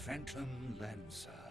Phantom Lancer.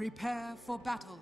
Prepare for battle.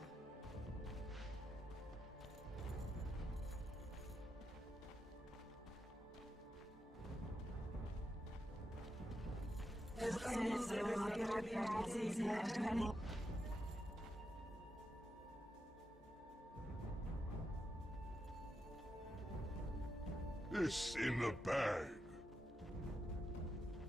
This in the bag.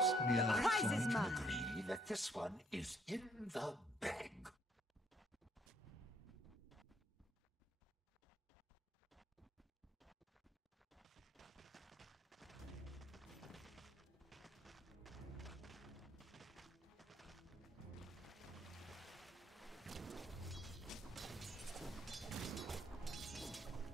Friends, we are prize going is to mine. agree that this one is in the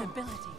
Invisibility.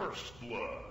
First blood.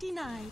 Denied.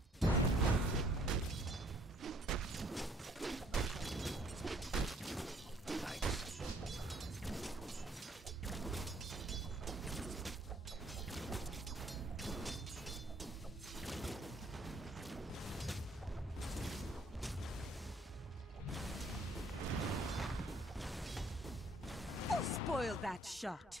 That shot?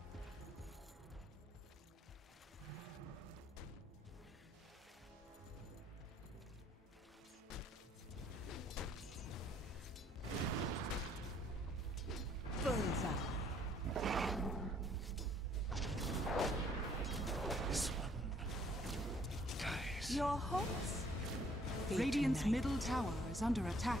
Tonight. middle tower is under attack.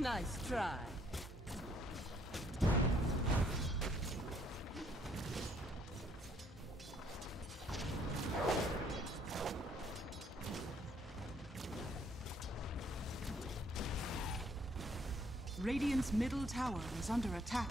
Nice try. Radiant's middle tower is under attack.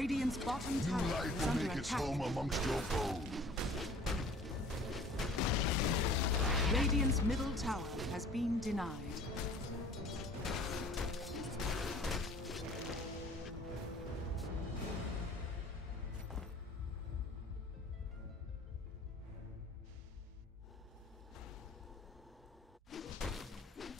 Radiant's bottom tower is Life will make its attack. home amongst your foes. Radiant's middle tower has been denied.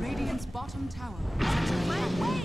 Radiant's bottom tower is under attack.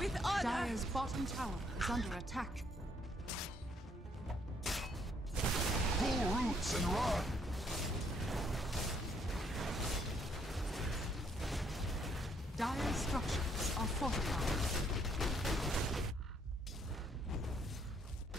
With honor. Dire's bottom tower is under attack.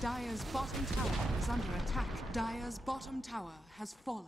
Dire's bottom tower is under attack. Dire's bottom tower has fallen.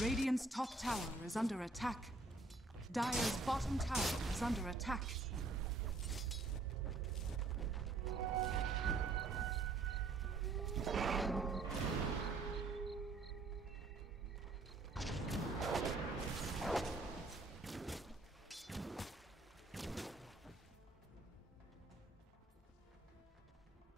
Radiant's top tower is under attack. Dire's bottom tower is under attack.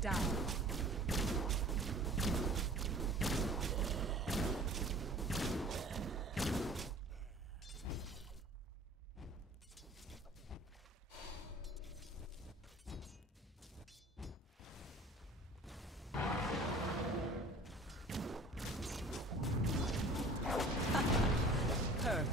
Down.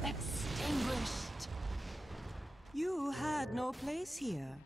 Extinguished. You had no place here.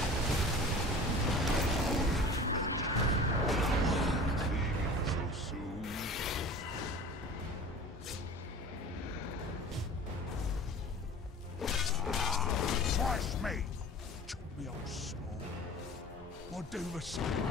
Do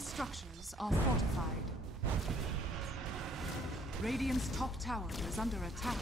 Structures are fortified. Radiant's top tower is under attack.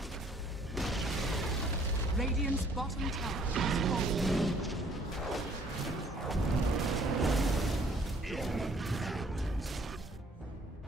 Radiant's bottom tower is falling.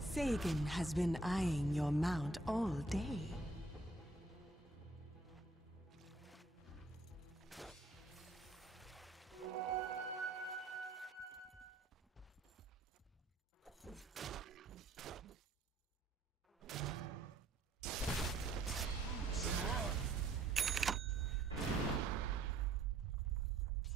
Sagan has been eyeing your mount all day.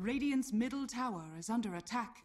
Radiant's middle tower is under attack.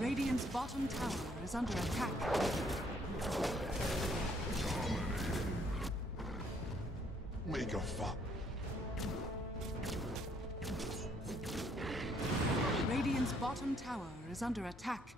Radiant's bottom tower is under attack. Make a fuck. Radiant's bottom tower is under attack.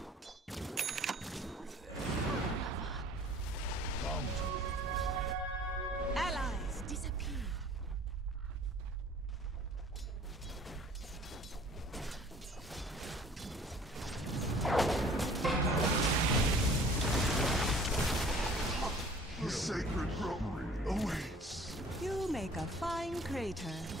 Crater.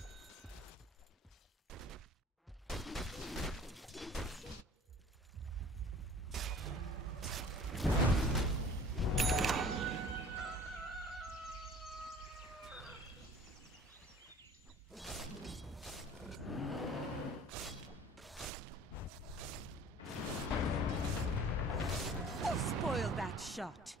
Shot?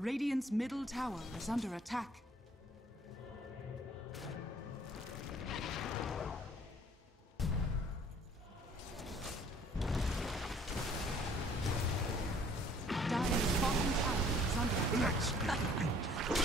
Radiant's middle tower is under attack. Dire's bottom tower is under attack.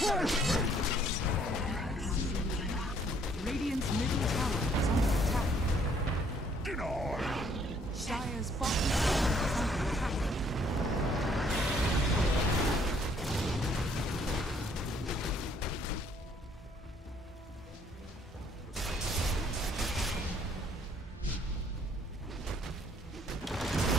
Let's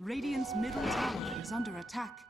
Radiant's middle tower is under attack.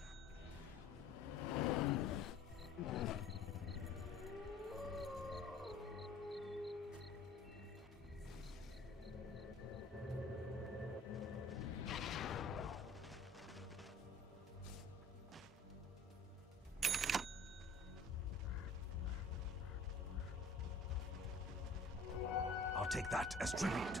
take that as tribute.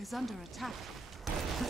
is under attack.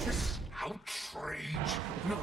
This outrage! No,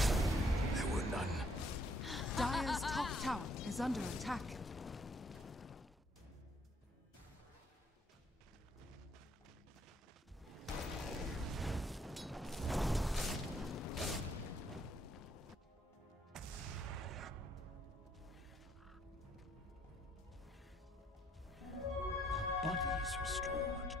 restored.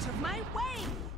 Out of my way!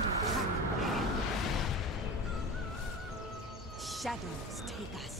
Under attack. Shadows take us.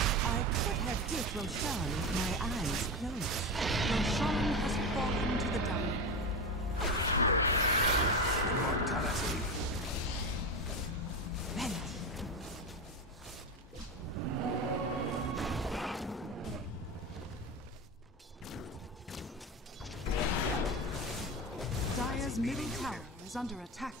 Dire's middle tower is under attack.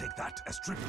Take that as tribute.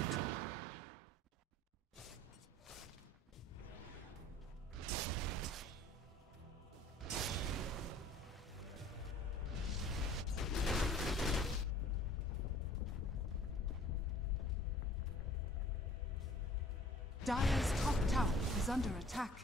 Dire's top tower is under attack.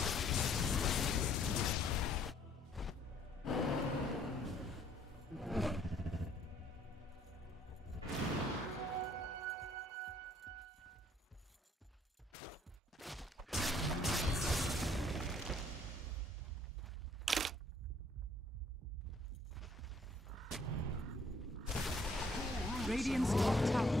Radiant's top tower.